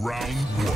Round one,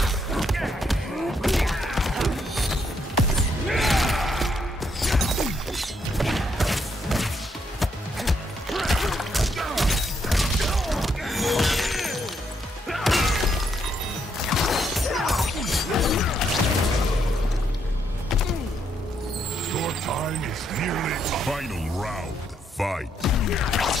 fight.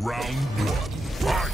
Round one. Fight!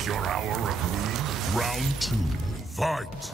is your hour of need. Round two. Fight!